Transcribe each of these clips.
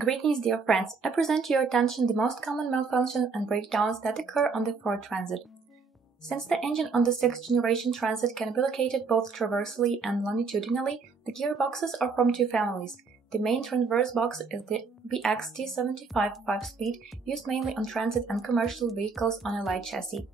Greetings dear friends, I present to your attention the most common malfunctions and breakdowns that occur on the Ford Transit. Since the engine on the 6th generation Transit can be located both traversally and longitudinally, the gearboxes are from two families. The main transverse box is the VXT75 5-speed, used mainly on transit and commercial vehicles on a light chassis.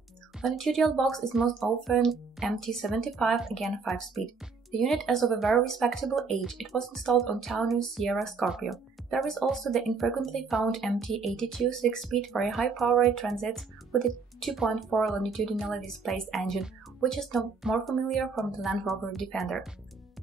Longitudinal box is most often MT75, again 5-speed. The unit is of a very respectable age, it was installed on Taunus Sierra Scorpio. There is also the infrequently found MT82 6-speed very high-powered transit with a 2.4 longitudinally displaced engine, which is no more familiar from the Land Rover Defender.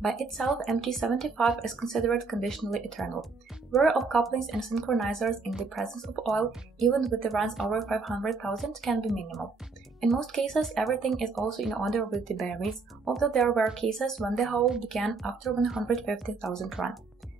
By itself, MT75 is considered conditionally eternal. Wear of couplings and synchronizers in the presence of oil, even with the runs over 500,000, can be minimal. In most cases, everything is also in order with the bearings, although there were cases when the hole began after 150,000 run.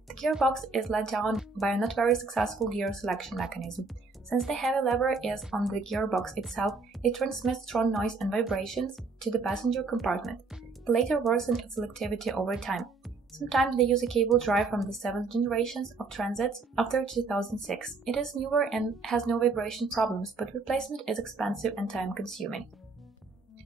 The gearbox is let down by a not very successful gear selection mechanism. Since the heavy lever is on the gearbox itself, it transmits strong noise and vibrations to the passenger compartment. The later worsen its selectivity over time. Sometimes they use a cable drive from the 7th generations of transits after 2006. It is newer and has no vibration problems, but replacement is expensive and time consuming.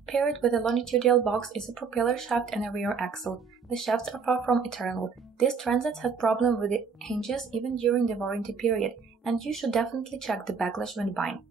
Paired with a longitudinal box is a propeller shaft and a rear axle. The shafts are far from eternal. These transits had problems with the hinges even during the warranty period, and you should definitely check the backlash when buying.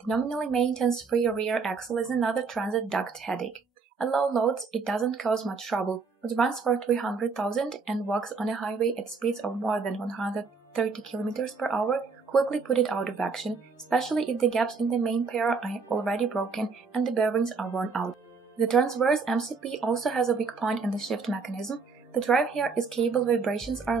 The nominally maintenance-free rear axle is another transit duct headache. At low loads, it doesn't cause much trouble, but runs for 300,000 and walks on a highway at speeds of more than 130 km per hour quickly put it out of action, especially if the gaps in the main pair are already broken and the bearings are worn out. The transverse MCP also has a weak point in the shift mechanism. The drive here is cable vibrations are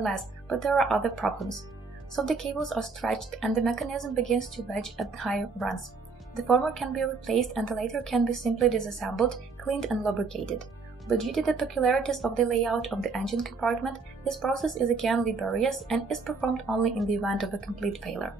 less, but there are other problems. So the cables are stretched and the mechanism begins to wedge at higher runs. The former can be replaced and the later can be simply disassembled, cleaned and lubricated. But due to the peculiarities of the layout of the engine compartment, this process is again laborious and is performed only in the event of a complete failure.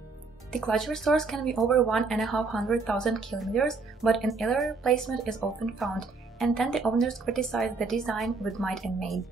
The clutch restores can be over 1,500,000 kilometers, but an earlier replacement is often found, and then the owners criticize the design with might and main.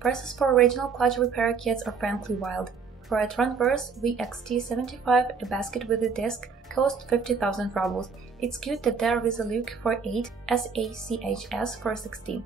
Prices for original clutch repair kits are frankly wild. For a transverse VXT75, a basket with a disc cost 50,000 rubles. It's cute that there is a LuK for 8, SACHS for 16.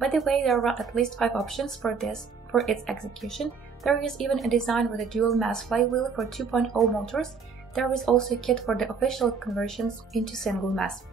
By the way, there are at least 5 options for this for its execution. There is even a design with a dual mass flywheel for 2.0 motors. There is also a kit for the official conversions into single mass.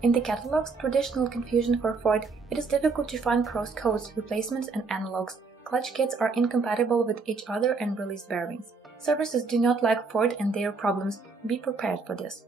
In the catalogs, traditional confusion for Ford, it is difficult to find cross codes, replacements and analogs. Clutch kits are incompatible with each other and release bearings. Services do not like Ford and their problems, be prepared for this.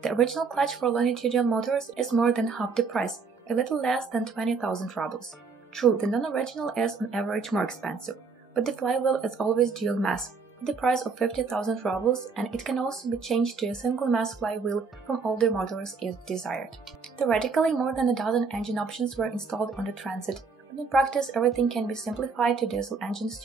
The original clutch for longitudinal motors is more than half the price, a little less than 20,000 rubles. True, the non-original is on average more expensive, but the flywheel is always dual mass, at the price of 50,000 rubles and it can also be changed to a single mass flywheel from older motors if desired. Theoretically, more than a dozen engine options were installed on the Transit, but in practice everything can be simplified to diesel engines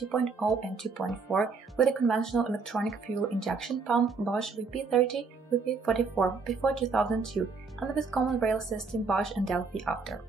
2.0 and 2.4 with a conventional electronic fuel injection pump Bosch VP30, VP44 before 2002 and with common rail system Bosch and Delphi after.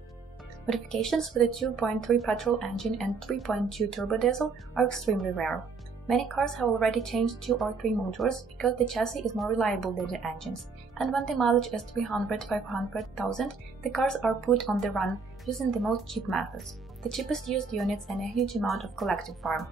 Modifications with a 2.3 petrol engine and 3.2 turbo diesel are extremely rare. Many cars have already changed two or three motors because the chassis is more reliable than the engines, and when the mileage is 300-500,000, the cars are put on the run using the most cheap methods, the cheapest used units and a huge amount of collective farm.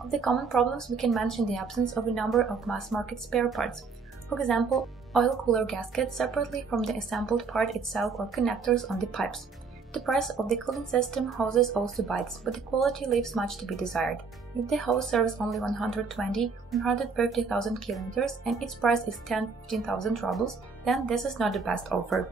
Of the common problems we can mention the absence of a number of mass-market spare parts, for example, oil cooler gaskets separately from the assembled part itself or connectors on the pipes. The price of the cooling system hoses also bites, but the quality leaves much to be desired. If the hose serves only 120-150,000 km and its price is 10-15,000 rubles, then this is not the best offer.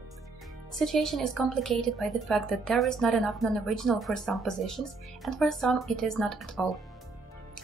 The situation is complicated by the fact that there is not enough non-original for some positions, and for some it is not at all.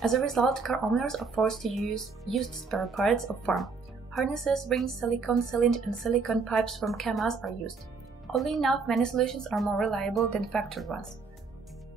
As a result, car owners are forced to use used spare parts of farm. Harnesses, rings, silicone cylinder and silicone pipes from KAMAZ are used. Oddly enough, many solutions are more reliable than factory ones.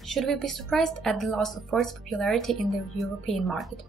Should we be surprised at the loss of Ford's popularity in the European market?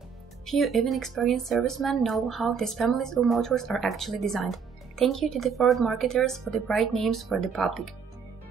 Few even experienced servicemen know how these families of motors are actually designed. Thank you to the Ford marketers for the bright names for the public.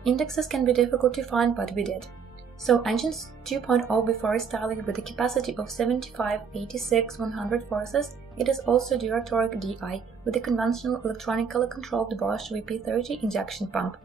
Indexes can be difficult to find, but we did. So engines 2.0 before styling with a capacity of 75, 86, 100 horses, it is also Duratorq DI with a conventional electronically controlled Bosch VP30 injection pump.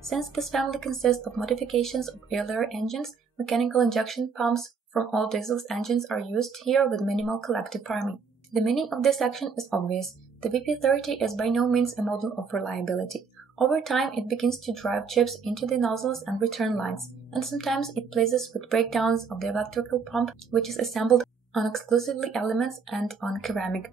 Since this family consists of modifications of earlier engines, mechanical injection pumps from all diesel engines are used here with minimal collective priming. The meaning of this action is obvious. The VP30 is by no means a model of reliability. Over time, it begins to drive chips into the nozzles and return lines, and sometimes it pleases with breakdowns of the electrical pump, which is assembled on exclusively elements and on ceramic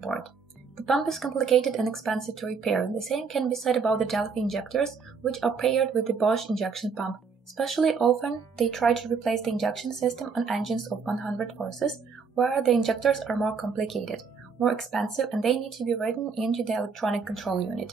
board. The pump is complicated and expensive to repair. The same can be said about the Delphi injectors, which are paired with the Bosch injection pump. Especially often, they try to replace the injection system on engines of 100 horses, where the injectors are more complicated, more expensive, and they need to be written into the electronic control unit.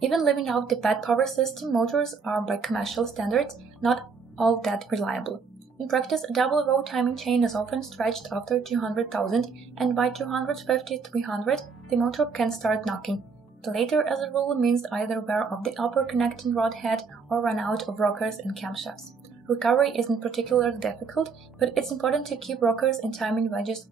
Even leaving out the bad power system, motors are, by commercial standards, not all that reliable. In practice, a double row timing chain is often stretched after 200,000, and by 250-300, the motor can start knocking. The latter, as a rule, means either wear of the upper connecting rod head or run out of rockers and camshafts. Recovery isn't particularly difficult, but it's important to keep rockers and timing wedges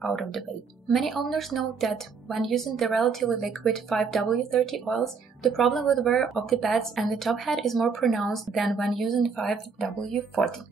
out of the way. Many owners note that when using the relatively liquid 5W30 oils, the problem with wear of the pads and the top head is more pronounced than when using 5W40.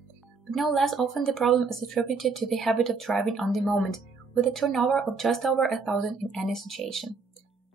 But no less often the problem is attributed to the habit of driving on the moment, with a turnover of just over a thousand in any situation.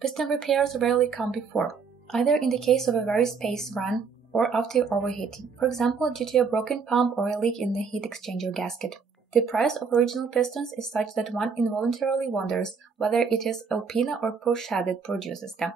Piston repairs rarely come before, either in the case of a very space run or after overheating, for example due to a broken pump or a leak in the heat exchanger gasket. The price of original pistons is such that one involuntarily wonders whether it is Alpina or Porsche that produces them.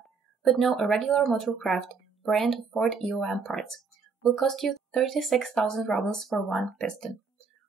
But no, a regular motorcraft, brand Ford EOM parts, will cost you 36,000 rubles for one piston.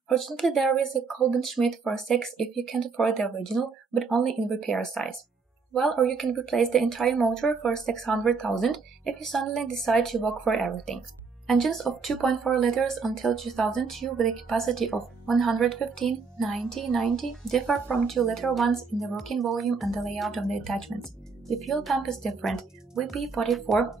Fortunately, there is a Kolben Schmidt for 6 if you can't afford the original, but only in repair size. Well, or you can replace the entire motor for 600,000 if you suddenly decide to walk for everything. Engines of 2.4 liters until 2002 with a capacity of 115, 90, 90 differ from 2 liter ones in the working volume and the layout of the attachments. The fuel pump is different, VP44,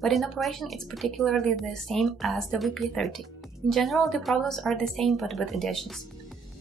but in operation it's particularly the same as the VP30. In general, the problems are the same but with additions.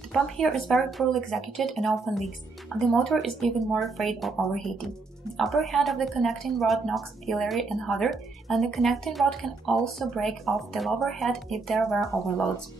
The pump here is very poorly executed and often leaks, and the motor is even more afraid of overheating. The upper head of the connecting rod knocks Hillary and Hodder, and the connecting rod can also break off the lower head if there were overloads.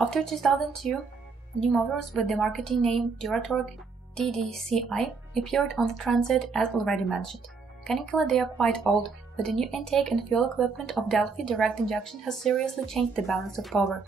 After 2002, new motors with the marketing name Duratorq TDCi appeared on the Transit as already mentioned. Mechanically they are quite old, but the new intake and fuel equipment of Delphi direct injection has seriously changed the balance of power.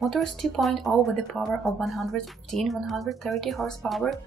Motors 2.0 with a power of 115-130 horsepower,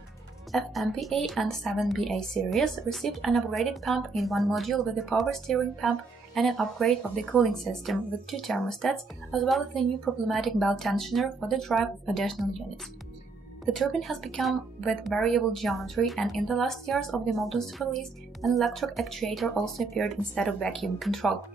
FMPA and 7BA series received an upgraded pump in one module with a power steering pump and an upgrade of the cooling system with two thermostats, as well as the new problematic belt tensioner for the drive of additional units. The turbine has become with variable geometry, and in the last years of the model's release, an electric actuator also appeared instead of vacuum control.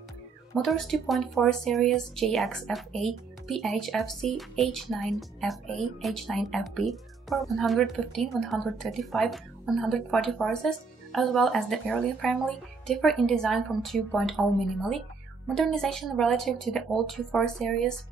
Motors 2.4 series JXFA PHFC H9FA, H9FB for 115, 135, 140 horses, as well as the earlier family, differ in design from 2.0 minimally, modernization relative to the old 2.4 series,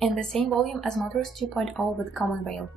in the same volume as motors 2.0 with common rail.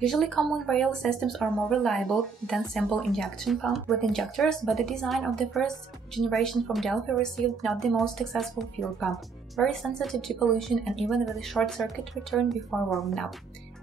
Usually common rail systems are more reliable than simple injection pump with injectors, but the design of the first generation from Delphi received not the most successful fuel pump, very sensitive to pollution and even with a short circuit return before warming up.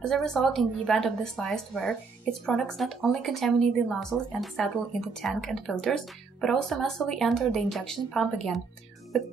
As a result, in the event of the sliced wear, its products not only contaminate the nozzles and settle in the tank and filters, but also massively enter the injection pump again,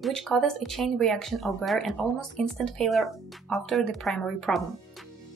which causes a chain reaction of wear and almost instant failure after the primary problem.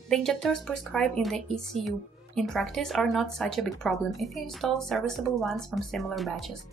The injectors prescribed in the ECU in practice are not such a big problem if you install serviceable ones from similar batches.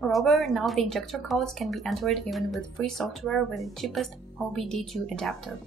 Moreover, now the injector codes can be entered even with free software with the cheapest OBD2 adapter.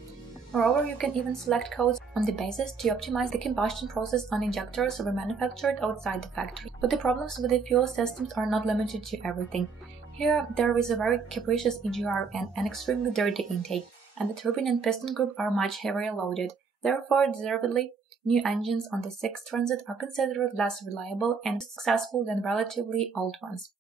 Moreover, you can even select codes on the basis to optimize the combustion process on injectors remanufactured outside the factory. But the problems with the fuel systems are not limited to everything. Here, there is a very capricious EGR and an extremely dirty intake, and the turbine and piston group are much heavier loaded, Therefore, deservedly, new engines on the sixth Transit are considered less reliable and successful than relatively old ones.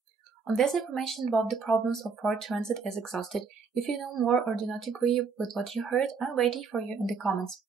On this information about the problems of Ford Transit is exhausted. If you know more or do not agree with what you heard, I'm waiting for you in the comments.